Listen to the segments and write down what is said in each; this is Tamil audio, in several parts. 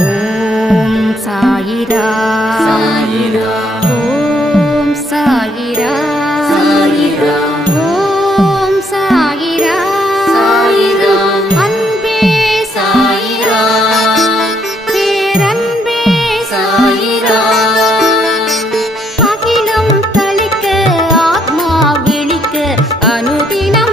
ॐ सायिरा सायिरा ॐ सायिराय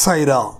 சைரா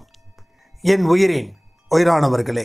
என் உயிரின் உயிரானவர்களே.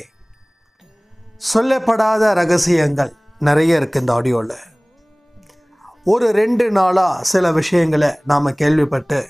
சொல்லப்படாத ரகசியங்கள் நிறைய இருக்கு இந்த ஆடியோவில் ஒரு ரெண்டு நாளாக சில விஷயங்களை நாம் கேள்விப்பட்டு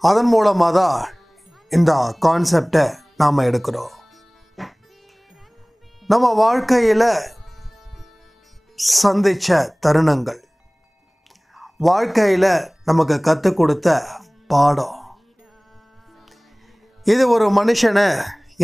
அதன் மூலமாக தான் இந்த கான்செப்டை நாம் எடுக்கிறோம். நம்ம வாழ்க்கையில் சந்தித்த தருணங்கள் வாழ்க்கையில் நமக்கு கற்றுக் கொடுத்த பாடம் இது ஒரு மனுஷனை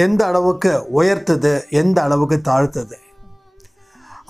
எந்த அளவுக்கு உயர்த்துது எந்த அளவுக்கு தாழ்த்துது?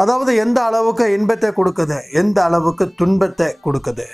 அதாவது எந்த அளவுக்கு இன்பத்தை கொடுக்குது எந்த அளவுக்கு துன்பத்தை கொடுக்குது?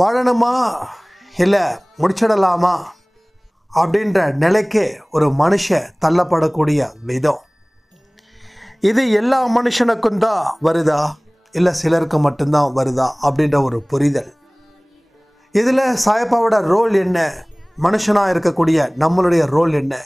வாழணுமா? இல்லை முடிச்சிடலாமா? அப்படின்ற நிலைக்கு ஒரு மனுஷன் தள்ளப்படக்கூடிய விதம். இது எல்லா மனுஷனுக்கும் தான் வருதா? இல்லை சிலருக்கு மட்டும்தான் வருதா? அப்படின்ற ஒரு புரிதல். இதில் சாயப்பாவோட ரோல் என்ன? மனுஷனாக இருக்கக்கூடிய நம்மளுடைய ரோல் என்ன?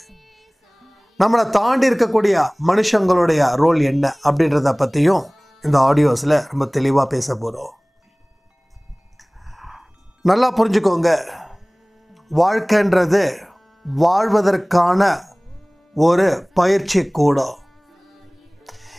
நம்மளை தாண்டி இருக்கக்கூடிய மனுஷங்களுடைய ரோல் என்ன? அப்படின்றத பற்றியும் இந்த ஆடியோஸில் ரொம்ப தெளிவாக பேச போகிறோம் நல்லா புரிஞ்சுக்கோங்க. வாழ்க்கைன்றது வாழ்வதற்கான ஒரு பயிற்சி கூடம்.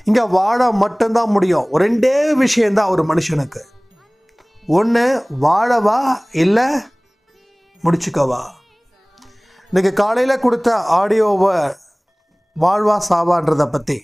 இங்கே வாழ மட்டும்தான் முடியும். ரெண்டே விஷயந்தான் ஒரு மனுஷனுக்கு. ஒன்று வாழவா இல்லை முடிச்சுக்கவா? இன்னைக்கு காலையில் கொடுத்த ஆடியோவை வாழ்வா சாவான்றதை பற்றி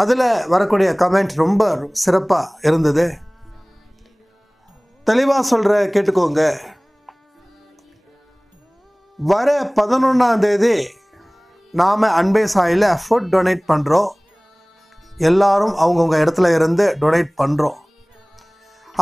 அதில் வரக்கூடிய கமெண்ட் ரொம்ப சிறப்பாக இருந்தது. தெளிவாக சொல்கிற கேட்டுக்கோங்க. வர பதினொன்றாம் தேதி நாம் அன்பே சாயில் ஃபுட் டொனேட் பண்ணுறோம் எல்லாரும் அவங்கவுங்க இடத்துல இருந்து டொனேட் பண்ணுறோம்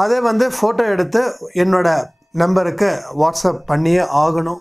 அதே வந்து ஃபோட்டோ எடுத்து என்னோடய நம்பருக்கு வாட்ஸ்அப் பண்ணியே ஆகணும்.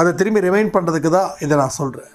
அதை திரும்பி ரிமைண்ட் பண்ணுறதுக்கு தான் இதை நான் சொல்கிறேன்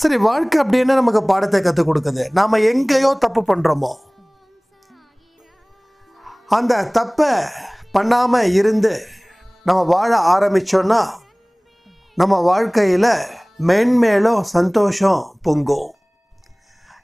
சரி வாழ்க்கை அப்படின்னு நமக்கு பாடத்தை கற்றுக் கொடுக்குது? நாம் எங்கேயோ தப்பு பண்ணுறோமோ அந்த தப்பை பண்ணாமல் இருந்து நம்ம வாழ ஆரம்பித்தோன்னா நம்ம வாழ்க்கையில் மென்மேலும் சந்தோஷம் பொங்கும்.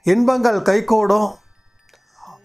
இன்பங்கள் கைகூடும்.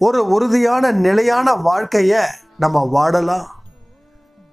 ஒரு உறுதியான நிலையான வாழ்க்கையை நம்ம வாடலாம்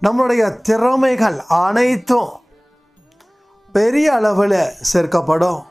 நம்மளுடைய திறமைகள் அனைத்தும் பெரிய அளவில் சேர்க்கப்படும்.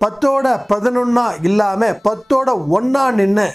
பத்தோட பதினொன்னா இல்லாமல் பத்தோட ஒன்றா நின்று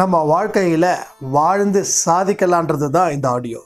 நம்ம வாழ்க்கையில் வாழ்ந்து சாதிக்கலான்றது தான் இந்த ஆடியோ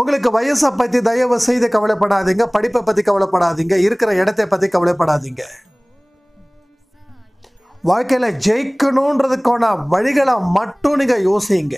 உங்களுக்கு வயசை பற்றி தயவு செய்து கவலைப்படாதீங்க படிப்பை பற்றி கவலைப்படாதீங்க இருக்கிற இடத்தை பற்றி கவலைப்படாதீங்க. வாழ்க்கையில் ஜெயிக்கணுன்றதுக்கான வழிகளை மட்டும் நீங்கள் யோசிங்க.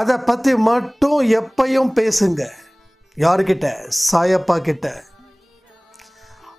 அதை பற்றி மட்டும் எப்பையும் பேசுங்கள் யாருக்கிட்ட? சாயப்பா கிட்ட.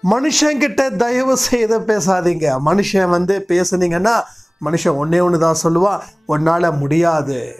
மனுஷங்கிட்ட தயவு செய்து பேசாதீங்க. மனுஷன் வந்து பேசுனீங்கன்னா மனுஷன் ஒன்றே ஒன்று தான் சொல்லுவான். உன்னால் முடியாது.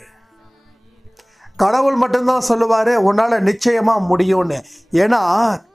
கடவுள் மட்டும்தான் சொல்லுவார் உன்னால் நிச்சயமாக முடியும்னு. ஏன்னா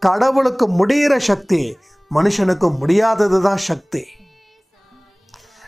கடவுளுக்கு முடிகிற சக்தி மனுஷனுக்கு முடியாதது தான் சக்தி.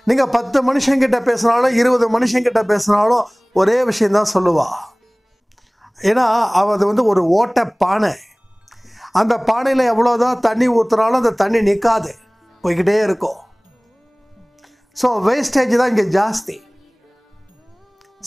நீங்கள் பத்து மனுஷங்கிட்ட பேசினாலும் இருபது மனுஷங்கிட்ட பேசினாலும் ஒரே விஷயந்தான் சொல்லுவாள் ஏன்னா அது வந்து ஒரு ஓட்ட பானை. அந்த பானையில் எவ்வளோதான் தண்ணி ஊற்றுனாலும் அந்த தண்ணி நிற்காது போய்கிட்டே இருக்கும். ஸோ வேஸ்டேஜ் தான் இங்கே ஜாஸ்தி.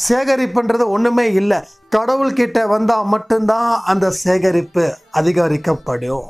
சேகரிப்புன்றது ஒன்றுமே இல்லை. கடவுள்கிட்ட வந்தால் மட்டும்தான் அந்த சேகரிப்பு அதிகரிக்கப்படும்.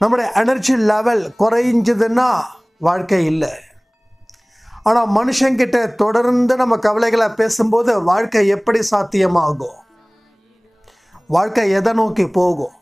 நம்முடைய எனர்ஜி லெவல் குறைஞ்சதுன்னா வாழ்க்கை இல்லை. ஆனால் மனுஷங்கிட்ட தொடர்ந்து நம்ம கவலைகளை பேசும்போது வாழ்க்கை எப்படி சாத்தியமாகும்? வாழ்க்கை எதை நோக்கி போகும்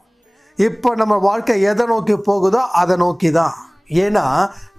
இப்போ நம்ம வாழ்க்கை எதை நோக்கி போகுதோ அதை நோக்கி தான். ஏன்னா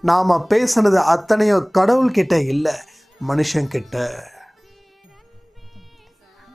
நாம் பேசுனது அத்தனையும் கடவுள்கிட்ட இல்லை மனுஷங்கிட்ட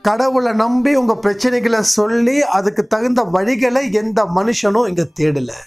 கடவுளை நம்பி உங்கள் பிரச்சனைகளை சொல்லி அதுக்கு தகுந்த வழிகளை எந்த மனுஷனும் இங்கே தேடலை.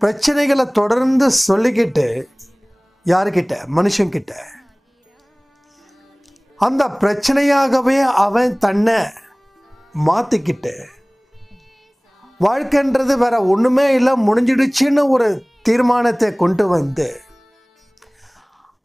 பிரச்சனைகளை தொடர்ந்து சொல்லிக்கிட்டு யாருக்கிட்ட மனுஷங்கிட்ட அந்த பிரச்சனையாகவே அவன் தன்னை மாற்றிக்கிட்டு வாழ்க்கைன்றது வேற ஒன்றுமே இல்லை முடிஞ்சிடுச்சுன்னு ஒரு தீர்மானத்தை கொண்டு வந்து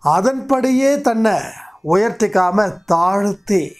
அதன்படியே தன்னை உயர்த்திக்காம தாழ்த்தி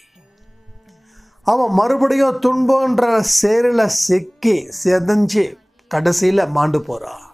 அவன் மறுபடியும் துன்பன்ற சேரில் சிக்கி செதஞ்சு கடைசியில் மாண்டு போகிறான்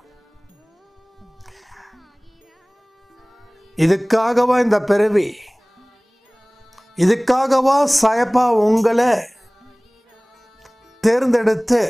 இதுக்காகவா இந்த பிறவி? இதுக்காகவா சாயப்பா உங்களை தேர்ந்தெடுத்து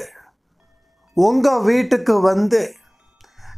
உங்கள் வீட்டுக்கு வந்து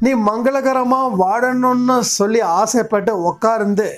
நீ மங்களகரமாக வாழணும்னு சொல்லி ஆசைப்பட்டு உக்கார்ந்து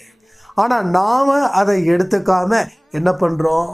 ஆனால் நாம் அதை எடுத்துக்காம என்ன பண்ணுறோம்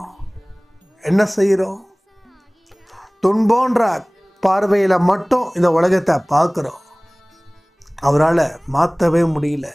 என்ன செய்கிறோம் துன்போன்ற பார்வையில் மட்டும் இந்த உலகத்தை பார்க்குறோம். அவரால் மாற்றவே முடியல.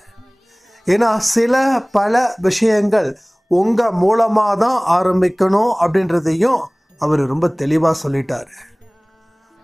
ஏன்னா சில பல விஷயங்கள் உங்கள் மூலமாக தான் ஆரம்பிக்கணும் அப்படின்றதையும் அவர் ரொம்ப தெளிவாக சொல்லிட்டார்.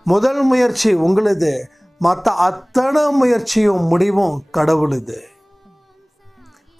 முதல் முயற்சி உங்களுது மற்ற அத்தனை முயற்சியும் முடிவும் கடவுளுது.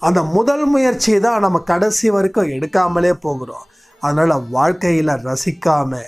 அந்த முதல் முயற்சி தான் நம்ம கடைசி வரைக்கும் எடுக்காமலே போகிறோம். அதனால் வாழ்க்கையில் ரசிக்காம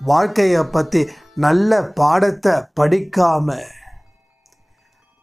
வாழ்க்கையை பற்றி நல்ல பாடத்தை படிக்காம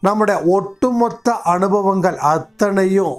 நம்முடைய ஒட்டுமொத்த அனுபவங்கள் அத்தனையும்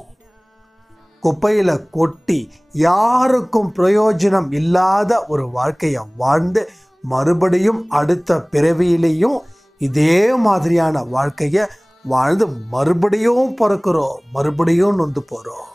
குப்பையில் கொட்டி யாருக்கும் பிரயோஜனம் இல்லாத ஒரு வாழ்க்கையை வாழ்ந்து மறுபடியும் அடுத்த பிறவியிலையும் இதே மாதிரியான வாழ்க்கையை வாழ்ந்து மறுபடியும் பிறக்கிறோம் மறுபடியும் நொந்து போகிறோம்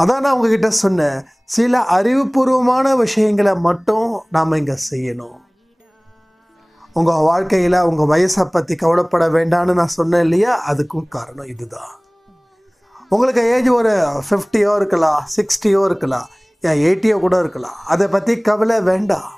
அதான் நான் உங்ககிட்ட சொன்னேன். சில அறிவுபூர்வமான விஷயங்களை மட்டும் நாம் இங்கே செய்யணும். உங்கள் வாழ்க்கையில் உங்கள் வயசை பற்றி கவலைப்பட வேண்டாம்னு நான் சொன்னேன் இல்லையா? அதுக்கும் காரணம் இதுதான். உங்களுக்கு ஏஜ் ஒரு ஃபிஃப்டியோ இருக்கலாம் சிக்ஸ்டியோ இருக்கலாம் ஏன் எயிட்டியோ கூட இருக்கலாம். அதை பற்றி கவலை வேண்டாம்.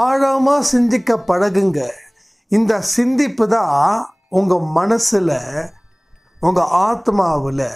ஆழமாக சிந்திக்க பழகுங்க. இந்த சிந்திப்பு தான் உங்கள் மனசில் உங்கள் ஆத்மாவில்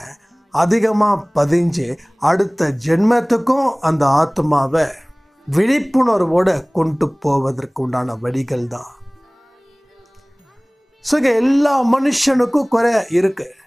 அதிகமாக பதிஞ்சு அடுத்த ஜென்மத்துக்கும் அந்த ஆத்மாவை விழிப்புணர்வோடு கொண்டு போவதற்கு உண்டான வழிகள் தான். ஸோ இங்கே எல்லா மனுஷனுக்கும் குறை இருக்குது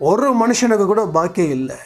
ஒரு மனுஷனுக்கு கூட பாக்கியம் இல்லை.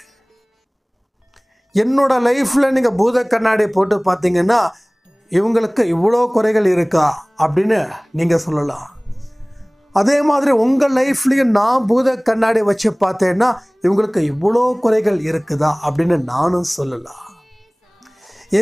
என்னோட லைஃப்பில் நீங்கள் பூத கண்ணாடி போட்டு பார்த்தீங்கன்னா இவங்களுக்கு இவ்வளோ குறைகள் இருக்கா அப்படின்னு நீங்கள் சொல்லலாம். அதே மாதிரி உங்கள் லைஃப்லேயும் நான் பூத கண்ணாடி வச்சு பார்த்தேன்னா இவங்களுக்கு இவ்வளோ குறைகள் இருக்குதா அப்படின்னு நானும் சொல்லலாம்.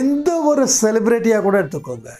எந்த ஒரு செலிப்ரிட்டியாக கூட எடுத்துக்கோங்க.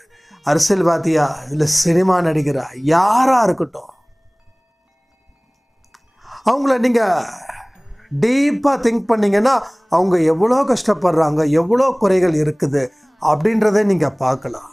அரசியல்வாதியா இல்லை சினிமா நடிகரா யாராக இருக்கட்டும். அவங்கள நீங்கள் டீப்பாக திங்க் பண்ணிங்கன்னா அவங்க எவ்வளோ கஷ்டப்படுறாங்க எவ்வளோ குறைகள் இருக்குது அப்படின்றத நீங்கள் பார்க்கலாம்.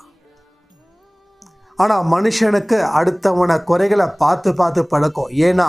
ஆனால் மனுஷனுக்கு அடுத்தவனை குறைகளை பார்த்து பார்த்து பழக்கம். ஏன்னா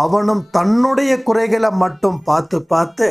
அவனும் தன்னுடைய குறைகளை மட்டும் பார்த்து பார்த்து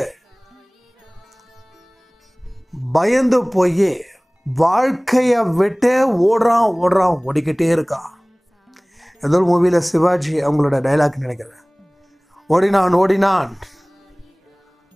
பயந்து போய் வாழ்க்கையை விட்டே ஓடுறான் ஓடுறான் ஓடிக்கிட்டே இருக்கான். ஏதோ மூவியில் சிவாஜி அவங்களோட டைலாக் நினைக்கிறேன். ஓடினான் ஓடினான்.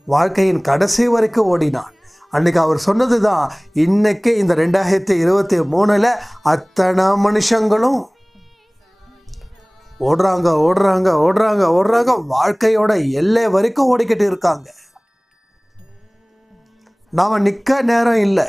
வாழ்க்கையின் கடைசி வரைக்கும் ஓடினான். அன்னைக்கு அவர் சொன்னது தான் இன்னைக்கு இந்த ரெண்டாயிரத்தி இருபத்தி மூணில் அத்தனை மனுஷங்களும் ஓடுறாங்க ஓடுறாங்க ஓடுறாங்க ஓடுறாங்க. வாழ்க்கையோட எல்லை வரைக்கும் ஓடிக்கிட்டு இருக்காங்க. நாம் நிற்க நேரம் இல்லை.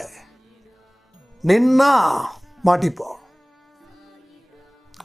நின்னா மாட்டிப்போம்.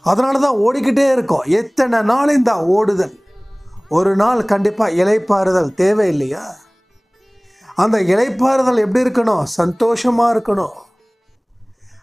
அதனால தான் ஓடிக்கிட்டே இருக்கோம். எத்தனை நாள் இந்த ஓடுதல்? ஒரு நாள் கண்டிப்பாக இலைப்பாறுதல் தேவை இல்லையா அந்த இலைப்பாறுதல் எப்படி இருக்கணும்? சந்தோஷமாக இருக்கணும்.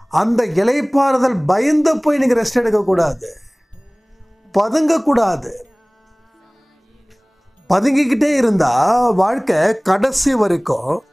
அந்த இலைப்பாறுதல் பயந்து போய் நீங்கள் ரெஸ்ட் எடுக்கக்கூடாது பதுங்கக்கூடாது. பதுங்கிக்கிட்டே இருந்தால் வாழ்க்கை கடைசி வரைக்கும்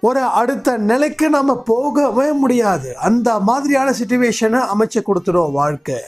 ஒரு அடுத்த நிலைக்கு நம்ம போகவே முடியாது. அந்த மாதிரியான சுச்சுவேஷனை அமைச்சு கொடுத்துடும் வாழ்க்கை.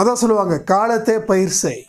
அதான் சொல்லுவாங்க காலத்தை பயிர் செய்.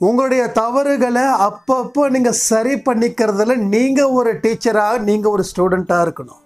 உங்களுடைய தவறுகளை அப்பப்போ நீங்கள் சரி பண்ணிக்கிறதுல நீங்கள் ஒரு டீச்சராக நீங்கள் ஒரு ஸ்டூடெண்ட்டாக இருக்கணும்.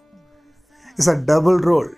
இட்ஸ் அ டபுள் ரோல்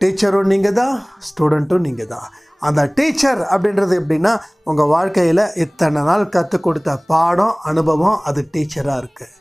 டீச்சரும் நீங்கள் தான் ஸ்டூடெண்ட்டும் நீங்கள் தான் அந்த டீச்சர் அப்படின்றது எப்படின்னா உங்கள் வாழ்க்கையில் இத்தனை நாள் கற்றுக் கொடுத்த பாடம் அனுபவம் அது டீச்சராக இருக்குது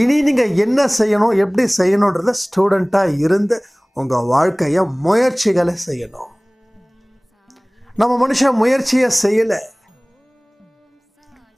இனி நீங்கள் என்ன செய்யணும் எப்படி செய்யணுன்றத ஸ்டூடெண்ட்டாக இருந்து உங்கள் வாழ்க்கையை முயற்சிகளை செய்யணும். நம்ம மனுஷன் முயற்சியை செய்யலை.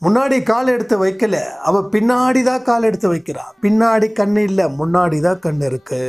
முன்னாடி கால் எடுத்து வைக்கல. அவ பின்னாடி தான் கால் எடுத்து வைக்கிறான் பின்னாடி கண் இல்லை முன்னாடி தான் கண் இருக்கு.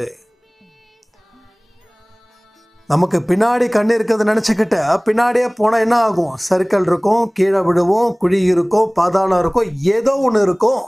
நமக்கு பின்னாடி கண் இருக்கிறது நினச்சிக்கிட்ட பின்னாடியே போனால் என்ன ஆகும்? சர்க்கிள் இருக்கும் கீழே விடுவோம் குழி இருக்கும் பாதாளம் இருக்கும் ஏதோ ஒன்று இருக்கும்.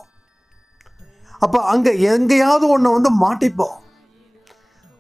அப்போ அங்கே எங்கேயாவது ஒன்று வந்து மாட்டிப்போம்.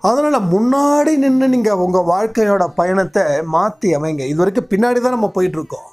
அதனால் முன்னாடி நின்று நீங்கள் உங்கள் வாழ்க்கையோட பயணத்தை மாற்றி அமைங்க. இது வரைக்கும் பின்னாடி தான் நம்ம போயிட்டுருக்கோம்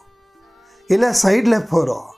இல்லை சைடில் போகிறோம்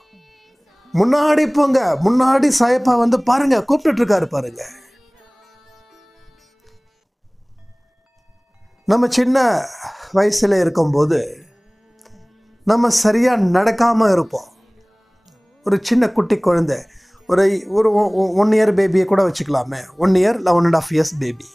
முன்னாடி போங்க. முன்னாடி சாயப்பா வந்து பாருங்கள் கூப்பிட்டுட்ருக்காரு பாருங்கள் நம்ம சின்ன வயசில் இருக்கும்போது நம்ம சரியாக நடக்காமல் இருப்போம். ஒரு சின்ன குட்டி குழந்தை. ஒரு ஒரு ஒன் இயர் பேபியை கூட வச்சுக்கலாமே. ஒன் இயர் இல்லை one and half years baby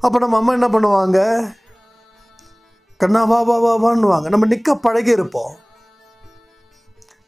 அப்போ நம்ம அம்மா என்ன பண்ணுவாங்க? கண்ணா வா வா வா வான்னுவாங்க. நம்ம நிற்க பழகி இருப்போம்.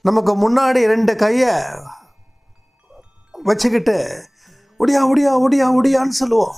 நமக்கு முன்னாடி ரெண்டு கையை வச்சுக்கிட்டு ஒடியா ஒடியா ஒடியா ஒடியான்னு சொல்லுவோம்.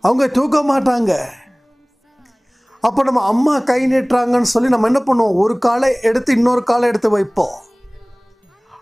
அவங்க தூக்க மாட்டாங்க. அப்போ நம்ம அம்மா கை நீட்டுறாங்கன்னு சொல்லி நம்ம என்ன பண்ணுவோம்? ஒரு காலை எடுத்து இன்னொரு காலை எடுத்து வைப்போம்.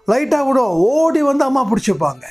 லைட்டாக விடும் ஓடி வந்து அம்மா பிடிச்சிப்பாங்க.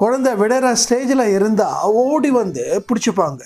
குழந்தை விடுற ஸ்டேஜில் இருந்தால் ஓடி வந்து பிடிச்சிப்பாங்க.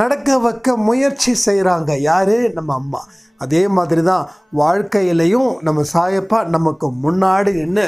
நடக்க வைக்க முயற்சி செய்கிறாங்க யார்? நம்ம அம்மா. அதே மாதிரி தான் வாழ்க்கையிலையும் நம்ம சாயப்பா நமக்கு முன்னாடி நின்று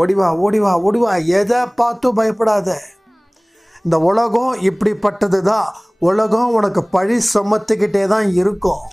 ஓடிவா ஓடிவா ஓடிவா எதை பார்த்தும் பயப்படாத. இந்த உலகம் இப்படிப்பட்டது தான் உலகம் உனக்கு பழி சுமத்துக்கிட்டே தான் இருக்கும்.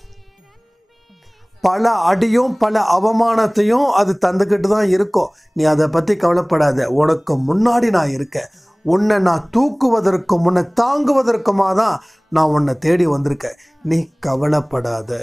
பல அடியும் பல அவமானத்தையும் அது தந்துக்கிட்டு தான் இருக்கும் நீ அதை பற்றி கவலைப்படாத. உனக்கு முன்னாடி நான் இருக்கேன். உன்னை நான் தூக்குவதற்கும் உன்னை தாங்குவதற்குமா தான் நான் உன்னை தேடி வந்திருக்கேன். நீ கவலைப்படாத.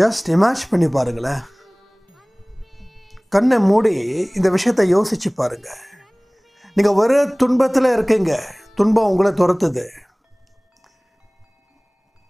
ஜஸ்ட் இமேஜ் பண்ணி பாருங்களேன். கண்ணை மூடி இந்த விஷயத்தை யோசிச்சு பாருங்க. நீங்கள் ஒரு துன்பத்தில் இருக்கீங்க. துன்பம் உங்களை துரத்துது.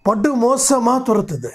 படு மோசமாக துரத்துது.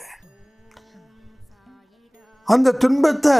அந்த துன்பத்தை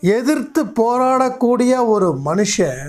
எதிர்த்து போராடக்கூடிய ஒரு மனுஷன்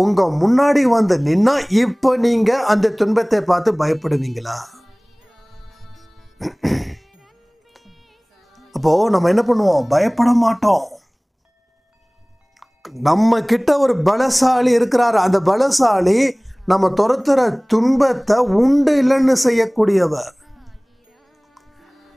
உங்கள் முன்னாடி வந்து நின்னா இப்போ நீங்கள் அந்த துன்பத்தை பார்த்து பயப்படுவீங்களா? அப்போது நம்ம என்ன பண்ணுவோம்? பயப்பட மாட்டோம். நம்ம கிட்ட ஒரு பலசாலி இருக்கிறாரு. அந்த பலசாலி நம்ம துரத்துகிற துன்பத்தை உண்டு இல்லைன்னு செய்யக்கூடியவர்.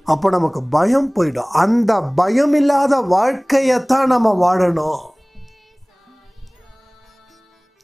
அப்போ நமக்கு பயம் போயிடும். அந்த பயம் இல்லாத வாழ்க்கையைத்தான் நம்ம வாழணும்.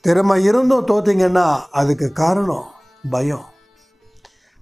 திறமை இருந்தும் தோத்தீங்கன்னா அதுக்கு காரணம் பயம்.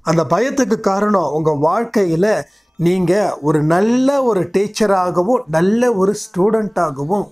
அந்த பயத்துக்கு காரணம் உங்கள் வாழ்க்கையில் நீங்கள் ஒரு நல்ல ஒரு டீச்சராகவும் நல்ல ஒரு ஸ்டூடெண்ட்டாகவும்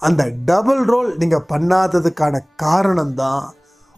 அந்த டபுள் ரோல் நீங்கள் பண்ணாததுக்கான காரணம்தான்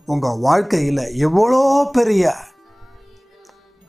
உங்கள் வாழ்க்கையில் எவ்வளோ பெரிய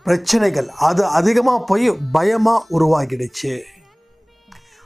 பிரச்சனைகள் அது அதிகமாக போய் பயமாக உருவாகிடுச்சு.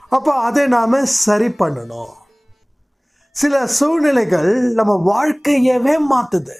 அப்போ அதை நாம் சரி பண்ணணும். சில சூழ்நிலைகள் நம்ம வாழ்க்கையவே மாற்றுது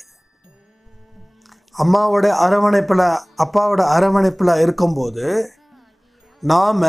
அம்மாவோட அரவணைப்பில் அப்பாவோட அரவணைப்பில் இருக்கும்போது நாம்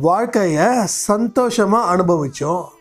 வாழ்க்கையை சந்தோஷமாக அனுபவித்தோம்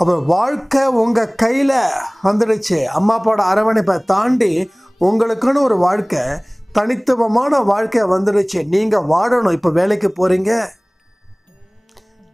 அப்போ வாழ்க்கை உங்கள் கையில் வந்துடுச்சு. அம்மா அப்பாவோட அரவணைப்பை தாண்டி உங்களுக்குன்னு ஒரு வாழ்க்கை தனித்துவமான வாழ்க்கை வந்துடுச்சு. நீங்கள் வாழணும். இப்போ வேலைக்கு போகிறீங்க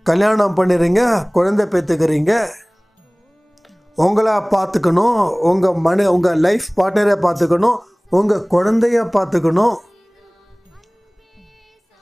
கல்யாணம் பண்ணிடுறீங்க. குழந்தை பெற்றுக்கிறீங்க. உங்களை பார்த்துக்கணும். உங்கள் மனு உங்கள் லைஃப் பார்ட்னரை பார்த்துக்கணும். உங்கள் குழந்தைய பார்த்துக்கணும்.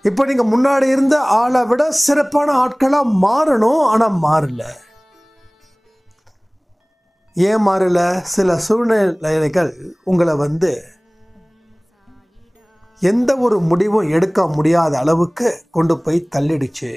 இப்போ நீங்கள் முன்னாடி இருந்த ஆளை விட சிறப்பான ஆட்களாக மாறணும். ஆனால் மாறல. ஏமாறல சில சூழ்நிலைகள் உங்களை வந்து எந்த ஒரு முடிவும் எடுக்க முடியாத அளவுக்கு கொண்டு போய் தள்ளிடுச்சு.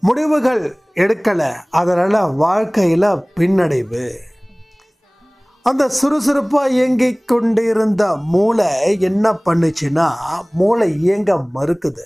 முடிவுகள் எடுக்கலை அதனால் வாழ்க்கையில் பின்னடைவு. அந்த சுறுசுறுப்பாக இயங்கிக் கொண்டிருந்த மூளை என்ன பண்ணுச்சுன்னா மூளை இயங்க மறுக்குது.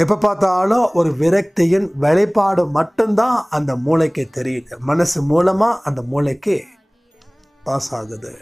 எப்போ பார்த்தாலும் ஒரு விரக்தியின் வெளிப்பாடு மட்டும்தான் அந்த மூளைக்கு தெரியுது. மனசு மூலமாக அந்த மூளைக்கு பாஸ் ஆகுது.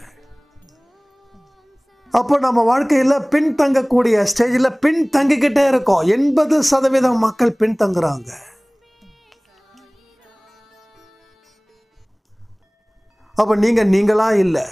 அப்போ நம்ம வாழ்க்கையில் பின்தங்கக்கூடிய ஸ்டேஜில் பின்தங்கிக்கிட்டே இருக்கோம். எண்பது சதவீதம் மக்கள் பின்தங்குறாங்க. அப்போ நீங்கள் நீங்களாக இல்லை?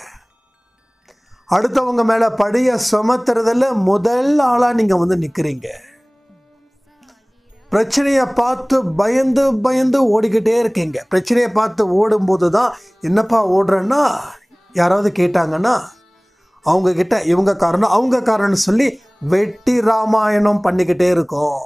அடுத்தவங்க மேலே படியை சுமத்துறதில் முதல் ஆளாக நீங்கள் வந்து நிற்கிறீங்க பிரச்சனையை பார்த்து பயந்து பயந்து ஓடிக்கிட்டே இருக்கீங்க. பிரச்சனையை பார்த்து ஓடும்போது தான் என்னப்பா ஓடுறேன்னா யாராவது கேட்டாங்கன்னா அவங்கக்கிட்ட இவங்க காரணம் அவங்க காரணம்னு சொல்லி வெட்டி ராமாயணம் பண்ணிக்கிட்டே இருக்கோம்.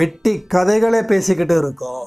வெட்டி கதைகளே பேசிக்கிட்டு இருக்கோம்.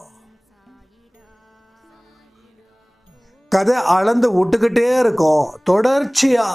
கதை அளந்து விட்டுக்கிட்டே இருக்கும். தொடர்ச்சியா.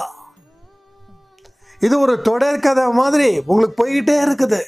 இது ஒரு தொடர் கதை மாதிரி உங்களுக்கு போய்கிட்டே இருக்குது.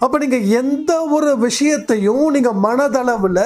அப்போ நீங்கள் எந்த ஒரு விஷயத்தையும் நீங்கள் மனதளவில்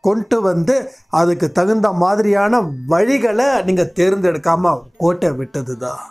கொண்டு வந்து அதுக்கு தகுந்த மாதிரியான வழிகளை நீங்கள் தேர்ந்தெடுக்காமல் ஓட்ட கோட்டை விட்டதுதான்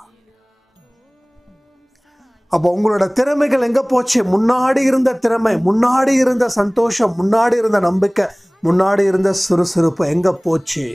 அப்போ உங்களோட திறமைகள் எங்கே போச்சு? முன்னாடி இருந்த திறமை முன்னாடி இருந்த சந்தோஷம் முன்னாடி இருந்த நம்பிக்கை முன்னாடி இருந்த சுறுசுறுப்பு எங்கே போச்சு?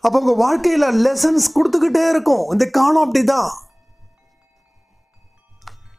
அப்போ உங்கள் வாழ்க்கையில் லெசன்ஸ் கொடுத்துக்கிட்டே இருக்கும். இந்த காலம் அப்படிதான்.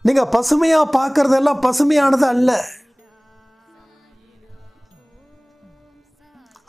நீங்க பசுமையா பார்க்கறதெல்லாம் பசுமையானது அல்ல.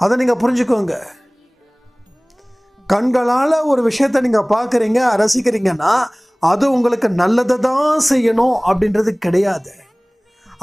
அதை நீங்க புரிஞ்சுக்கோங்க. கண்களால் ஒரு விஷயத்தை நீங்கள் பார்க்குறீங்க ரசிக்கிறீங்கன்னா அது உங்களுக்கு நல்லதை தான் செய்யணும் அப்படின்றது கிடையாது.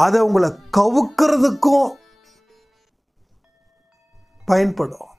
அதை உங்களை கவுக்கிறதுக்கும் பயன்படும்.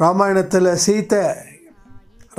ராமாயணத்தில் சீத்தை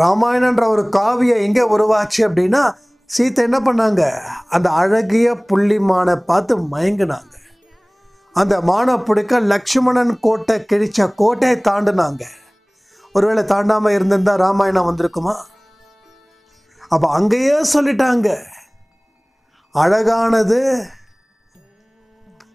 ராமாயணன்ற ஒரு காவியம் எங்கே உருவாச்சு அப்படின்னா சீத்தை என்ன பண்ணாங்க? அந்த அழகிய புள்ளிமானை பார்த்து மயங்கினாங்க. அந்த மானை பிடிக்க லக்ஷ்மணன் கோட்டை கிழிச்ச கோட்டையை தாண்டினாங்க. ஒருவேளை தாண்டாமல் இருந்திருந்தா ராமாயணம் வந்திருக்குமா? அப்போ அங்கேயே சொல்லிட்டாங்க. அழகானது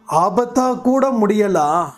ஆபத்தாக கூட முடியலாம்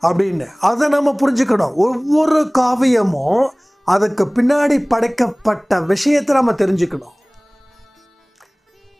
அப்படின்னு. அதை நம்ம புரிஞ்சுக்கணும். ஒவ்வொரு காவியமும் அதுக்கு பின்னாடி படைக்கப்பட்ட விஷயத்தை நம்ம தெரிஞ்சுக்கணும்.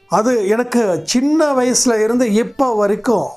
அது எனக்கு சின்ன வயசுல இருந்து இப்போ வரைக்கும்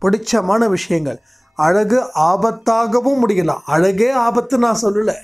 பிடிச்சமான விஷயங்கள். அழகு ஆபத்தாகவும் முடியலாம் அழகே ஆபத்து நான் சொல்லலை.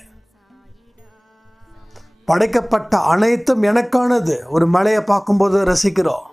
படைக்கப்பட்ட அனைத்தும் எனக்கானது. ஒரு மலையை பார்க்கும்போது ரசிக்கிறோம்.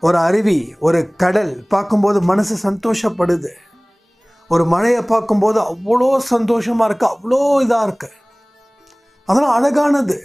ஒரு அருவி ஒரு கடல் பார்க்கும்போது மனசு சந்தோஷப்படுது. ஒரு மழையை பார்க்கும்போது அவ்வளோ சந்தோஷமாக இருக்குது அவ்வளோ இதாக இருக்கு. அதெல்லாம் அழகானது.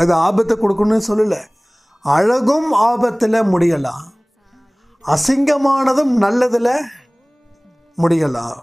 அது ஆபத்தை கொடுக்கணும்னு சொல்லலை. அழகும் ஆபத்தில் முடியலாம். அசிங்கமானதும் நல்லதில் முடியலாம்.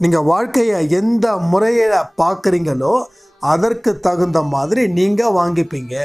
நீங்கள் வாழ்க்கையை எந்த முறையில் பார்க்குறீங்களோ அதற்கு தகுந்த மாதிரி நீங்கள் வாங்கிப்பீங்க.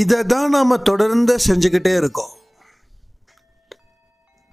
இதை தான் நம்ம தொடர்ந்து செஞ்சுக்கிட்டே இருக்கோம்.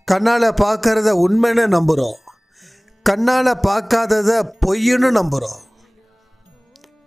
கண்ணால் பார்க்கறத உண்மைன்னு நம்புகிறோம் கண்ணால் பார்க்காதத பொய்ன்னு நம்புகிறோம்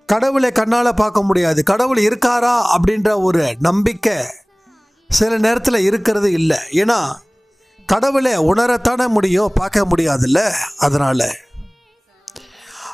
கடவுளை கண்ணால் பார்க்க முடியாது. கடவுள் இருக்காரா அப்படின்ற ஒரு நம்பிக்கை சில நேரத்தில் இருக்கிறது இல்லை. ஏன்னா கடவுளை உணரத்தானே முடியும் பார்க்க முடியாதுல்ல? அதனால்.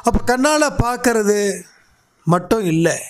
அப்போ கண்ணால் பார்க்கறது மட்டும் இல்லை.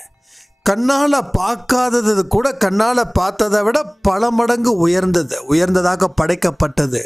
கண்ணால் பார்க்காதது கூட கண்ணால் பார்த்ததை விட பல மடங்கு உயர்ந்தது உயர்ந்ததாக படைக்கப்பட்டது.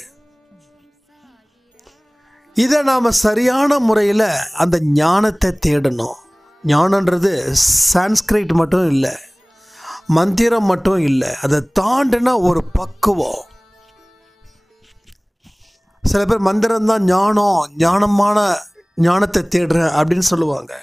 இதை நாம் சரியான முறையில் அந்த ஞானத்தை தேடணும். ஞானன்றது சான்ஸ்கிரிட் மட்டும் இல்லை மந்திரம் மட்டும் இல்லை அதை தாண்டின ஒரு பக்குவம். சில பேர் மந்திரம் தான் ஞானம் ஞானமான ஞானத்தை தேடுறேன் அப்படின்னு சொல்லுவாங்க.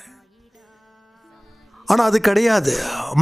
ஆனால் அது கிடையாது.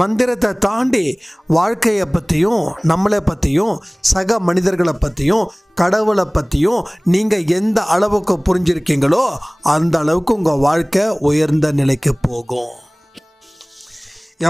மந்திரத்தை தாண்டி வாழ்க்கையை பற்றியும் நம்மளை பற்றியும் சக மனிதர்களை பற்றியும் கடவுளை பற்றியும் நீங்கள் எந்த அளவுக்கு புரிஞ்சிருக்கீங்களோ அந்த அளவுக்கு உங்கள் வாழ்க்கை உயர்ந்த நிலைக்கு போகும்.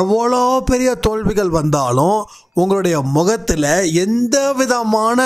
எவ்வளோ பெரிய தோல்விகள் வந்தாலும் உங்களுடைய முகத்தில் எந்த விதமான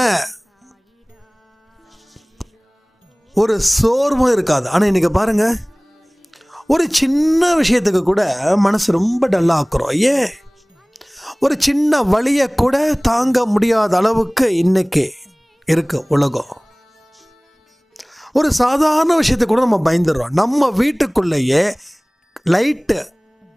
ஒரு சோர்வும் இருக்காது. ஆனால் இன்றைக்கி பாருங்கள் ஒரு சின்ன விஷயத்துக்கு கூட மனசு ரொம்ப டல்லாக்குறோம். ஏன்? ஒரு சின்ன வழியை கூட தாங்க முடியாத அளவுக்கு இன்னைக்கு இருக்கு உலகம். ஒரு சாதாரண விஷயத்தை கூட நம்ம பயந்துடுறோம். நம்ம வீட்டுக்குள்ளேயே லைட்டு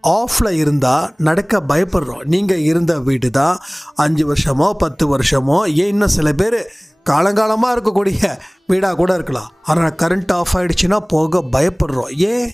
ஆஃபில் இருந்தால் நடக்க பயப்படுறோம். நீங்கள் இருந்த வீடு தான் அஞ்சு வருஷமோ பத்து வருஷமோ ஏன் இன்னும் சில பேர் காலங்காலமாக இருக்கக்கூடிய வீடாக கூட இருக்கலாம். ஆனால் கரண்ட் ஆஃப் ஆகிடுச்சுன்னா போக பயப்படுறோம். ஏன்?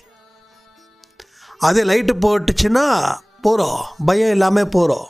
அதே லைட்டு போட்டுச்சுன்னா போகிறோம் பயம் இல்லாமல் போகிறோம்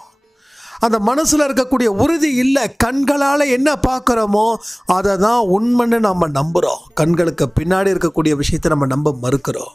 அந்த மனசில் இருக்கக்கூடிய உறுதி இல்லை கண்களால் என்ன பார்க்குறோமோ அதை தான் உண்மைன்னு நம்ம நம்புகிறோம் கண்களுக்கு பின்னாடி இருக்கக்கூடிய விஷயத்தை நம்ம நம்ப மறுக்கிறோம்.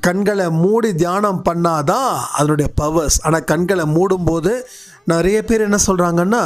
கண்களை மூடி தியானம் பண்ணாதான் அதனுடைய பவர்ஸ் ஆனால் கண்களை மூடும்போது நிறைய பேர் என்ன சொல்கிறாங்கன்னா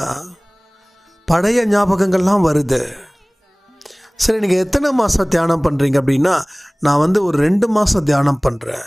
பழைய ஞாபகங்கள்லாம் வருது. சரி நீங்கள் எத்தனை மாதம் தியானம் பண்ணுறீங்க அப்படின்னா நான் வந்து ஒரு ரெண்டு மாதம் தியானம் பண்ணுறேன்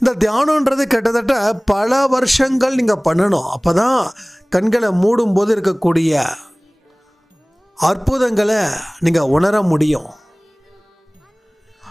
இந்த தியானன்றது கிட்டத்தட்ட பல வருஷங்கள் நீங்கள் பண்ணணும். அப்போ தான் கண்களை மூடும்போது இருக்கக்கூடிய அற்புதங்களை நீங்கள் உணர முடியும்.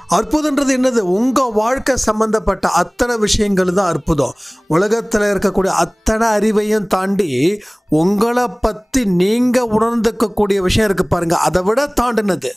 அற்புதன்றது என்னது? உங்கள் வாழ்க்கை சம்மந்தப்பட்ட அத்தனை விஷயங்கள் தான் அற்புதம். உலகத்தில் இருக்கக்கூடிய அத்தனை அறிவையும் தாண்டி உங்களை பற்றி நீங்கள் உணர்ந்துக்கக்கூடிய விஷயம் இருக்குது பாருங்கள் அதை விட தாண்டினது.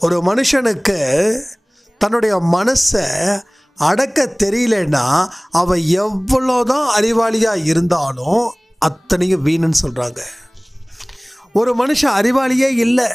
ஒரு மனுஷனுக்கு தன்னுடைய மனசை அடக்க தெரியலன்னா அவன் எவ்வளோதான் அறிவாளியாக இருந்தாலும் அத்தனையும் வீணுன்னு சொல்கிறாங்க ஒரு மனுஷன் அறிவாளியே இல்லை.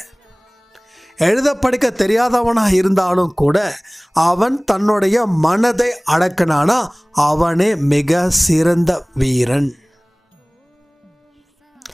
எழுத படிக்க தெரியாதவனாக இருந்தாலும் கூட அவன் தன்னுடைய மனதை அடக்கினானா அவனே மிக சிறந்த வீரன்.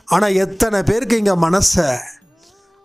ஆனால் எத்தனை பேருக்கு இங்கே மனசை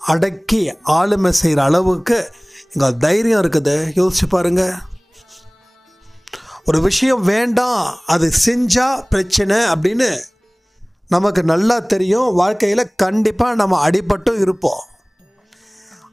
அடக்கி ஆளுமை செய்கிற அளவுக்கு இங்கே தைரியம் இருக்குது? யோசிச்சு பாருங்க. ஒரு விஷயம் வேண்டாம் அது செஞ்சால் பிரச்சனை அப்படின்னு நமக்கு நல்லா தெரியும். வாழ்க்கையில் கண்டிப்பாக நம்ம அடிபட்டும் இருப்போம்.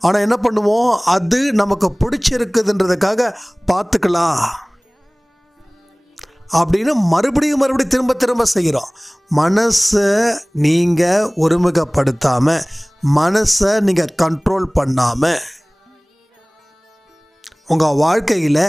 ஆனால் என்ன பண்ணுவோம்? அது நமக்கு பிடிச்சிருக்குதுன்றதுக்காக பார்த்துக்கலாம். அப்படின்னு மறுபடியும் மறுபடியும் திரும்ப திரும்ப செய்கிறோம். மனசை நீங்கள் ஒருமுகப்படுத்தாமல் மனசை நீங்கள் கண்ட்ரோல் பண்ணாமல் உங்கள் வாழ்க்கையில்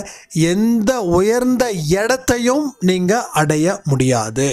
எந்த உயர்ந்த இடத்தையும் நீங்கள் அடைய முடியாது.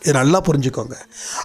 இது நல்லா புரிஞ்சுக்கோங்க.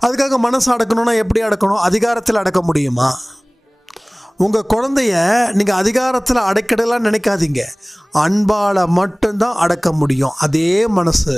அதுக்காக மனசு அடக்கணும்னா எப்படி அடக்கணும்? அதிகாரத்தில் அடக்க முடியுமா? உங்கள் குழந்தைய நீங்கள் அதிகாரத்தில் அடைக்கிடலாம் நினைக்காதீங்க. அன்பால் மட்டும்தான் அடக்க முடியும். அதே மனசு.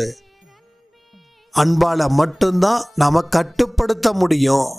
அன்பால் மட்டும்தான் நாம் கட்டுப்படுத்த முடியும்.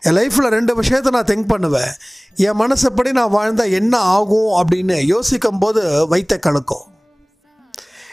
என் லைஃப்பில் ரெண்டு விஷயத்தை நான் திங்க் பண்ணுவேன். என் மனசுப்படி நான் வாழ்ந்தால் என்ன ஆகும் அப்படின்னு யோசிக்கும் போது வைத்த கணக்கும்.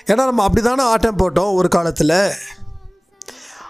ஏன்னா நம்ம அப்படி தானே ஆட்டம் போட்டோம் ஒரு காலத்தில்.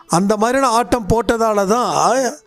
அந்த மாதிரியான ஆட்டம் போட்டதால தான்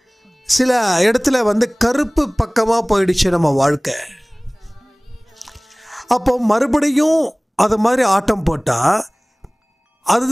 சில இடத்துல வந்து கருப்பு பக்கமாக போயிடுச்சு நம்ம வாழ்க்கை. அப்போ மறுபடியும் அது மாதிரி ஆட்டம் போட்டால் அது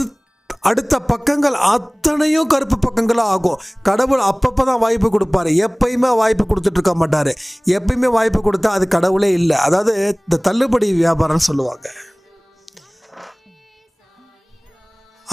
அடுத்த பக்கங்கள் அத்தனையும் கருப்பு பக்கங்களாக ஆகும். கடவுள் அப்பப்போ தான் வாய்ப்பு கொடுப்பாரு. எப்பயுமே வாய்ப்பு கொடுத்துட்டு இருக்க மாட்டார். எப்பயுமே வாய்ப்பு கொடுத்தா அது கடவுளே இல்லை. அதாவது இந்த தள்ளுபடி வியாபாரம்னு சொல்லுவாங்க.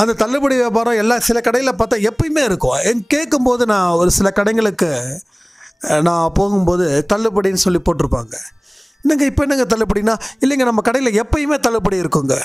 அந்த தள்ளுபடி வியாபாரம் எல்லா சில கடையில் பார்த்தா எப்பயுமே இருக்கும். என் கேட்கும்போது நான் ஒரு சில கடைங்களுக்கு நான் போகும்போது தள்ளுபடின்னு சொல்லி போட்டிருப்பாங்க. என்னங்க இப்போ என்னங்க தள்ளுபடினா இல்லைங்க நம்ம கடையில் எப்பயுமே தள்ளுபடி இருக்குங்க.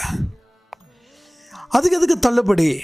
அதுக்கு எதுக்கு தள்ளுபடி?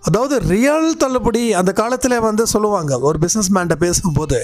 அதாவது ரியல் தள்ளுபடி அந்த காலத்தில் வந்து சொல்லுவாங்க. ஒரு பிஸ்னஸ் மேன்ட்ட பேசும்போது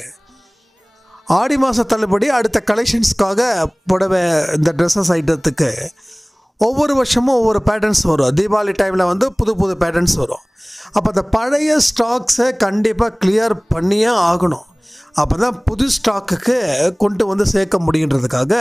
ஆடி மாத தள்ளுபடி அடுத்த கலெக்ஷன்ஸ்க்காக புடவை இந்த ட்ரெஸ்ஸஸ் ஐட்டத்துக்கு ஒவ்வொரு வருஷமும் ஒவ்வொரு பேட்டர்ன்ஸ் வரும். தீபாவளி டைமில் வந்து புது புது பேட்டர்ன்ஸ் வரும். அப்போ அந்த பழைய ஸ்டாக்ஸை கண்டிப்பாக கிளியர் பண்ணியே ஆகணும். அப்போ தான் புது ஸ்டாக்குக்கு கொண்டு வந்து சேர்க்க முடியுன்றதுக்காக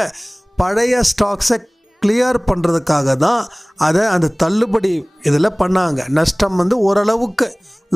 பழைய ஸ்டாக்ஸை கிளியர் பண்ணுறதுக்காக தான் அதை அந்த தள்ளுபடி இதில் பண்ணாங்க. நஷ்டம் வந்து ஓரளவுக்கு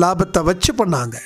லாபத்தை வச்சு பண்ணாங்க.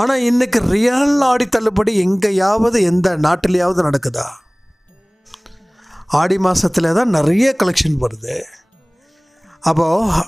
ஆனால் இன்றைக்கி ரியல் ஆடி தள்ளுபடி எங்கேயாவது எந்த நாட்டிலேயாவது நடக்குதா? ஆடி மாதத்தில் தான் நிறைய கலெக்ஷன் வருது. அப்போது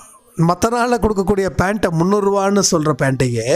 மற்ற நாளில் கொடுக்கக்கூடிய பேண்ட்டை முந்நூறுரூவான்னு சொல்கிற பேண்ட்டையே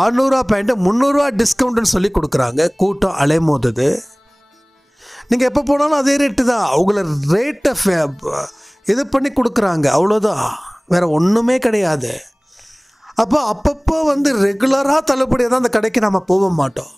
ஆறுநூறுவா பேண்ட்டை முந்நூறுரூவா டிஸ்கவுண்ட்னு சொல்லி கொடுக்குறாங்க. கூட்டம் அலைமோதுது. நீங்கள் எப்போ போனாலும் அதே ரேட்டு தான். அவங்கள ரேட்டை இது பண்ணி கொடுக்குறாங்க. அவ்வளோதான் வேறு ஒன்றுமே கிடையாது. அப்போ அப்பப்போ வந்து ரெகுலராக தள்ளுபடியாக தான் அந்த கடைக்கு நம்ம போக மாட்டோம்.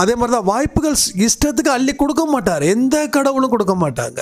அதே மாதிரி தான் வாய்ப்புகள் இஷ்டத்துக்கு அள்ளி கொடுக்க மாட்டார். எந்த கடவுளும் கொடுக்க மாட்டாங்க.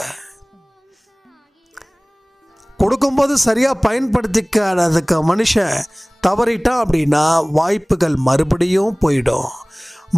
கொடுக்கும்போது சரியாக பயன்படுத்திக்காததுக்கு மனுஷன் தவறிட்டான் அப்படின்னா வாய்ப்புகள் மறுபடியும் போயிடும்.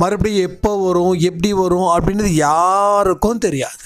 மறுபடியும் எப்போ வரும் எப்படி வரும் அப்படின்றது யாருக்கும் தெரியாது.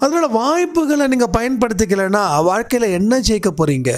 அதனால் வாய்ப்புகளை நீங்கள் பயன்படுத்திக்கலைன்னா வாழ்க்கையில் என்ன ஜெயிக்க போகிறீங்க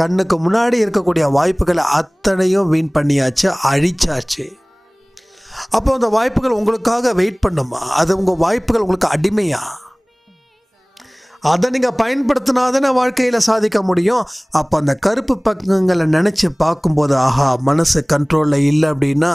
கண்ணுக்கு முன்னாடி இருக்கக்கூடிய வாய்ப்புகளை அத்தனையும் வீண் பண்ணியாச்சு அழிச்சாச்சு. அப்போ அந்த வாய்ப்புகள் உங்களுக்காக வெயிட் பண்ணுமா? அது உங்கள் வாய்ப்புகள் உங்களுக்கு அடிமையா? அதை நீங்கள் பயன்படுத்தினா தானே வாழ்க்கையில் சாதிக்க முடியும். அப்போ அந்த கருப்பு பக்கங்களை நினச்சி பார்க்கும்போது ஆஹா மனசு கண்ட்ரோலில் இல்லை அப்படின்னா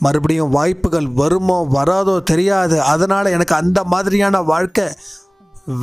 மறுபடியும் வாய்ப்புகள் வருமோ வராதோ தெரியாது. அதனால் எனக்கு அந்த மாதிரியான வாழ்க்கை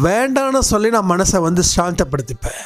வேண்டான்னு சொல்லி நான் மனசை வந்து சாந்தப்படுத்திப்பேன்.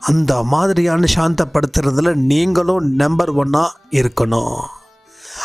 அந்த மாதிரியான சாந்தப்படுத்துறதுல நீங்களும் நம்பர் ஒன்னாக இருக்கணும்.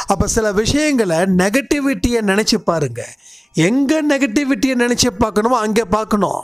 அப்போ சில விஷயங்களை நெகட்டிவிட்டியை நினச்சி பாருங்க. எங்கே நெகட்டிவிட்டியை நினச்சி பார்க்கணுமோ அங்கே பார்க்கணும்.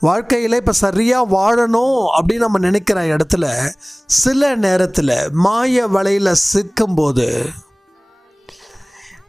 வாழ்க்கையில் இப்போ சரியாக வாழணும் அப்படின்னு நம்ம நினைக்கிற இடத்துல சில நேரத்தில் மாய வலையில் சிக்கும்போது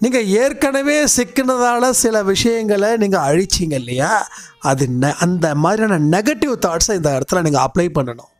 நீங்கள் ஏற்கனவே சிக்கினதால் சில விஷயங்களை நீங்கள் அழிச்சிங்க இல்லையா? அது நெ அந்த மாதிரியான நெகட்டிவ் தாட்ஸை இந்த இடத்துல நீங்கள் அப்ளை பண்ணணும்.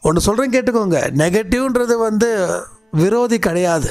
ஒன்று சொல்கிறேன் கேட்டுக்கோங்க. நெகட்டிவ்ன்றது வந்து விரோதி கிடையாது.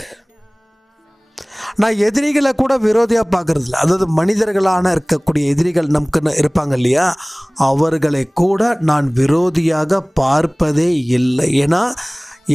நான் எதிரிகளை கூட விரோதியாக பார்க்குறதில்ல. அதாவது மனிதர்களான இருக்கக்கூடிய எதிரிகள் நமக்குன்னு இருப்பாங்க இல்லையா? அவர்களை கூட நான் விரோதியாக பார்ப்பதே இல்லை. ஏன்னா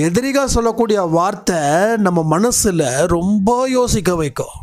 எதிரிகள் சொல்லக்கூடிய வார்த்தை நம்ம மனசில் ரொம்ப யோசிக்க வைக்கும்.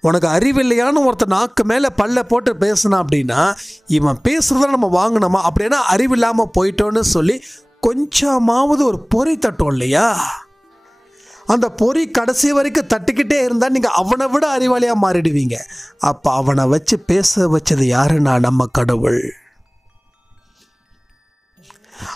உனக்கு அறிவில்லையான்னு ஒருத்தர் நாக்கு மேலே பல்ல போட்டு பேசினா அப்படின்னா இவன் பேசுகிறத நம்ம வாங்கினோமா அப்படின்னா அறிவில்லாமல் போயிட்டோன்னு சொல்லி கொஞ்சமாவது ஒரு பொறி தட்டும் இல்லையா? அந்த பொறி கடைசி வரைக்கும் தட்டிக்கிட்டே இருந்தால் நீங்கள் அவனை விட அறிவாளியாக மாறிடுவீங்க. அப்போ அவனை வச்சு பேச வச்சது யாருன்னா நம்ம கடவுள்.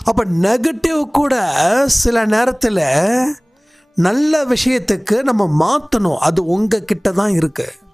அப்போ நெகட்டிவ் கூட சில நேரத்தில் நல்ல விஷயத்துக்கு நம்ம மாற்றணும் அது உங்கள் கிட்ட தான் இருக்குது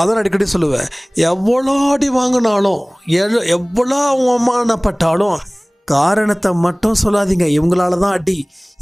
அதான் அடிக்கடி சொல்லுவேன். எவ்வளோ அடி வாங்கினாலும் எவ்வளோ எவ்வளோ அவமானப்பட்டாலும் காரணத்தை மட்டும் சொல்லாதீங்க. இவங்களால தான் அடி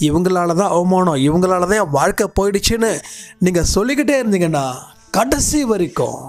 இவங்களால தான் அவமானம் இவங்களால தான் என் வாழ்க்கை போயிடுச்சுன்னு நீங்கள் சொல்லிக்கிட்டே இருந்தீங்கன்னா கடைசி வரைக்கும்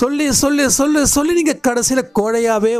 சொல்லி சொல்லி சொல்லி சொல்லி நீங்கள் கடைசியில் கோழையாகவே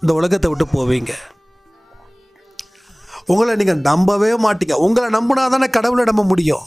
இந்த உலகத்தை விட்டு போவீங்க. உங்களை நீங்கள் நம்பவே மாட்டீங்க. உங்களை நம்பினா தானே கடவுளை நம்ப முடியும்.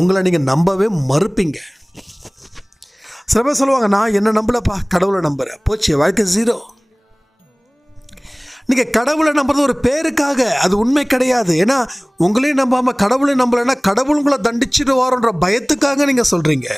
உங்களை நீங்கள் நம்பவே மறுப்பீங்க. சில பேர் சொல்லுவாங்க நான் என்ன நம்பலப்பா கடவுளை நம்புகிறேன் போச்சு வாழ்க்கை ஜீரோ. நீங்கள் கடவுளை நம்புறது ஒரு பேருக்காக அது உண்மை கிடையாது. ஏன்னா உங்களையும் நம்பாமல் கடவுளை நம்பலைன்னா கடவுள் உங்களை தண்டிச்சிடுவாரோன்ற பயத்துக்காக நீங்கள் சொல்கிறீங்க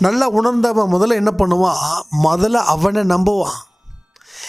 நல்லா உணர்ந்தவன் முதல்ல என்ன பண்ணுவான்? முதல்ல அவனை நம்புவான்.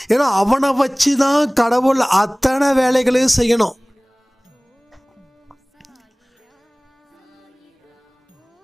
ஏன்னா அவனை வச்சு தான் கடவுள் அத்தனை வேலைகளையும் செய்யணும்.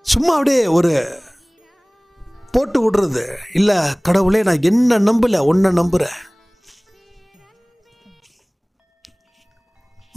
சும்மா அப்படியே ஒரு போட்டு விடுறது. இல்லை கடவுளே நான் என்ன நம்பலை ஒன்றை நம்புகிறேன்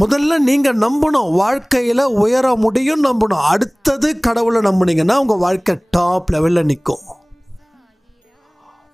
முதல்ல நீங்கள் நம்பணும். வாழ்க்கையில் உயர முடியும் நம்பணும். அடுத்தது கடவுளை நம்புனீங்கன்னா உங்கள் வாழ்க்கை டாப் லெவலில் நிற்கும்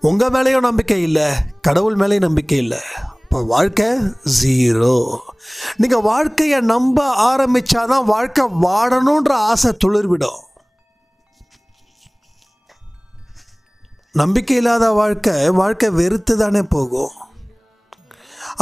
உங்கள் மேலேயும் நம்பிக்கை இல்லை. கடவுள் மேலேயும் நம்பிக்கை இல்லை. இப்போ வாழ்க்கை ஜீரோ நீங்கள் வாழ்க்கையை நம்ப ஆரம்பித்தாதான் வாழ்க்கை வாழணுன்ற ஆசை துளிர்விடும். நம்பிக்கை இல்லாத வாழ்க்கை வாழ்க்கை வெறுத்து தானே போகும்.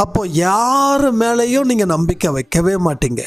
அப்போ யார் மேலேயும் நீங்கள் நம்பிக்கை வைக்கவே மாட்டீங்க.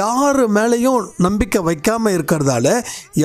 யார் மேலேயும் நம்பிக்கை வைக்காமல் இருக்கிறதால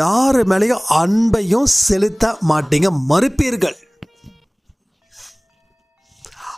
யார் மேலேயும் அன்பையும் செலுத்த மாட்டீங்க. மறுப்பீர்கள்.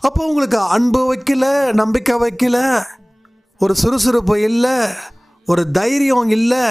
அப்போ உங்களுக்கு அன்பு வைக்கல நம்பிக்கை வைக்கல ஒரு சுறுசுறுப்பு இல்லை ஒரு தைரியம் இல்லை.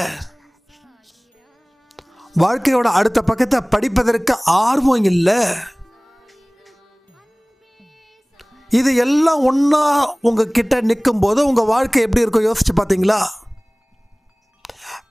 வாழ்க்கையோட அடுத்த பக்கத்தை படிப்பதற்கு ஆர்வம் இல்லை. இது எல்லாம் ஒன்றா உங்ககிட்ட நிற்கும் போது உங்கள் வாழ்க்கை எப்படி இருக்கும்? யோசிச்சு பார்த்தீங்களா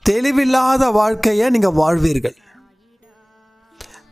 தெளிவில்லாத வாழ்க்கையை நீங்கள் வாழ்வீர்கள்.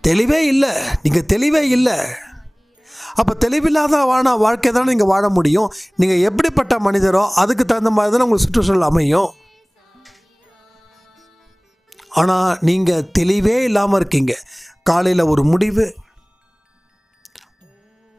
தெளிவே இல்லை. நீங்கள் தெளிவே இல்லை. அப்போ தெளிவில்லாத வாழ வாழ்க்கை தானே நீங்கள் வாழ முடியும். நீங்கள் எப்படிப்பட்ட மனிதரோ அதுக்கு தகுந்த மாதிரி தானே உங்களுக்கு சுற்றுச்சூழல் அமையும். ஆனால் நீங்கள் தெளிவே இல்லாமல் இருக்கீங்க. காலையில் ஒரு முடிவு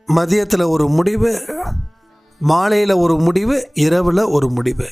மதியத்தில் ஒரு முடிவு மாலையில் ஒரு முடிவு இரவில் ஒரு முடிவு.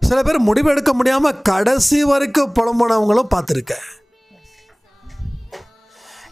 சில பேர் முடிவு எடுக்க முடியாமல் கடைசி வரைக்கும் புலம்புனவங்களும் பார்த்துருக்கேன்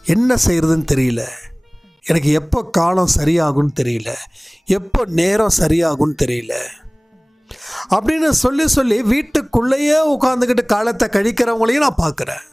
என்ன செய்கிறதுன்னு தெரியல. எனக்கு எப்போ காலம் சரியாகும்னு தெரியல. எப்போ நேரம் சரியாகும்னு தெரியல. அப்படின்னு சொல்லி சொல்லி வீட்டுக்குள்ளேயே உட்காந்துக்கிட்டு காலத்தை கழிக்கிறவங்களையும் நான் பார்க்குறேன்.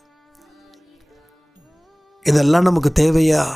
இதெல்லாம் நமக்கு தேவையா?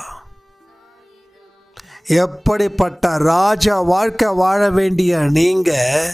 எப்படிப்பட்ட ராஜா வாழ்க்கை வாழ வேண்டிய நீங்கள்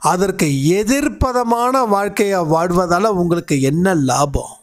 அதற்கு எதிர்ப்பதமான வாழ்க்கையை வாழ்வதால் உங்களுக்கு என்ன லாபம்?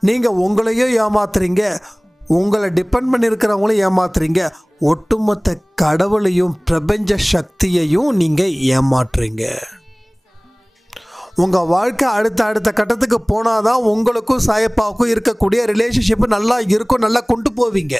நீங்கள் உங்களையும் ஏமாத்துறீங்க உங்களை டிபெண்ட் பண்ணியிருக்கிறவங்களையும் ஏமாத்துறீங்க ஒட்டுமொத்த கடவுளையும் பிரபஞ்ச சக்தியையும் நீங்கள் ஏமாற்றுறீங்க. உங்கள் வாழ்க்கை அடுத்த அடுத்த கட்டத்துக்கு போனாதான் உங்களுக்கும் சாயப்பாவுக்கும் இருக்கக்கூடிய ரிலேஷன்ஷிப்பு நல்லா இருக்கும் நல்லா கொண்டு போவீங்க.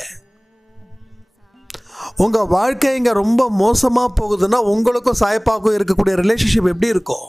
உங்கள் வாழ்க்கை இங்கே ரொம்ப மோசமாக போகுதுன்னா உங்களுக்கும் சாய்ப்பாக்கும் இருக்கக்கூடிய ரிலேஷன்ஷிப் எப்படி இருக்கும்?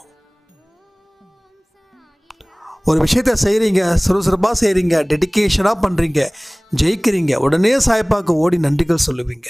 ஒரு விஷயத்த செய்கிறீங்க சுறுசுறுப்பாக செய்கிறீங்க டெடிக்கேஷனாக பண்ணுறீங்க ஜெயிக்கிறீங்க உடனே சாய்ப்பாக்கு ஓடி நன்றிகள் சொல்லுவீங்க.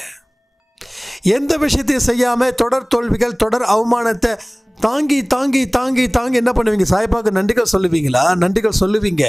எந்த விஷயத்தையும் செய்யாமல் தொடர் தோல்விகள் தொடர் அவமானத்தை தாங்கி தாங்கி தாங்கி தாங்கி என்ன பண்ணுவீங்க? சாய்ப்பாக்கு நன்றிகள் சொல்லுவீங்களா? நன்றிகள் சொல்லுவீங்க.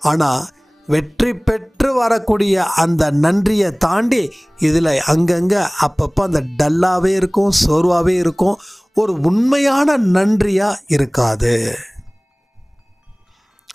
ஆனால் வெற்றி பெற்று வரக்கூடிய அந்த நன்றியை தாண்டி இதில் அங்கங்கே அப்பப்போ அந்த டல்லாகவே இருக்கும் சோர்வாகவே இருக்கும் ஒரு உண்மையான நன்றியாக இருக்காது.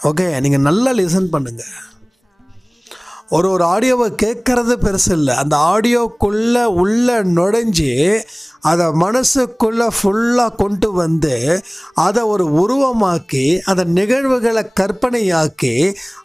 ஓகே நீங்கள் நல்லா லிசன் பண்ணுங்கள் ஒரு ஒரு ஆடியோவை கேட்குறது பெருசு இல்லை. அந்த ஆடியோக்குள்ளே உள்ளே நுழைஞ்சி அதை மனசுக்குள்ளே ஃபுல்லாக கொண்டு வந்து அதை ஒரு உருவமாக்கி அந்த நிகழ்வுகளை கற்பனையாக்கி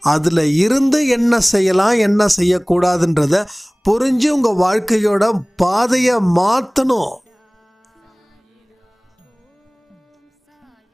அதில் இருந்து என்ன செய்யலாம் என்ன செய்யக்கூடாதுன்றத புரிஞ்சு உங்கள் வாழ்க்கையோட பாதையை மாற்றணும்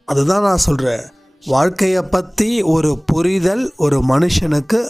அதுதான் நான் சொல்கிறேன் வாழ்க்கையை பற்றி ஒரு புரிதல் ஒரு மனுஷனுக்கு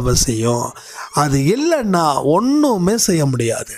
அவசியம். அது இல்லைன்னா ஒன்றுமே செய்ய முடியாது.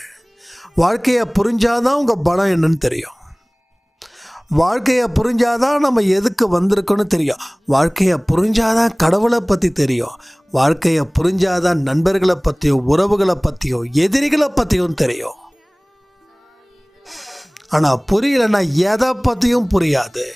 வாழ்க்கையை புரிஞ்சாதான் உங்கள் பலம் என்னன்னு தெரியும். வாழ்க்கையை புரிஞ்சாதான் நம்ம எதுக்கு வந்திருக்கோன்னு தெரியும். வாழ்க்கையை புரிஞ்சாதான் கடவுளை பற்றி தெரியும். வாழ்க்கையை புரிஞ்சாதான் நண்பர்களை பற்றியும் உறவுகளை பற்றியும் எதிரிகளை பற்றியும் தெரியும். ஆனால் புரியலைன்னா எதை பற்றியும் புரியாது.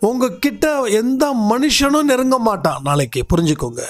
உங்ககிட்ட எந்த மனுஷனும் நெருங்க மாட்டான் நாளைக்கு. புரிஞ்சுக்கோங்க.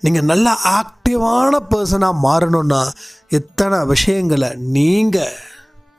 நீங்கள் நல்ல ஆக்டிவான பர்சனாக மாறணும்னா இத்தனை விஷயங்களை நீங்கள்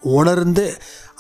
உணர்ந்து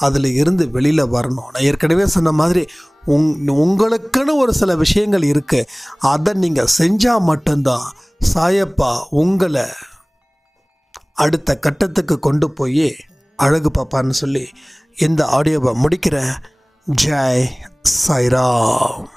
அதில் இருந்து வெளியில் வரணும். நான் ஏற்கனவே சொன்ன மாதிரி உங் உங்களுக்குன்னு ஒரு சில விஷயங்கள் இருக்குது அதை நீங்கள் செஞ்சால் மட்டும்தான் சாயப்பா உங்களை அடுத்த கட்டத்துக்கு கொண்டு போய் அழகு பாப்பான்னு சொல்லி இந்த ஆடியோவை முடிக்கிறேன். ஜெய் சாய்ராம்.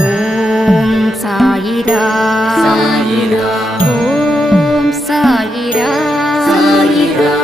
ॐ सायिरा सायिरा ॐ सायिरा सायिरा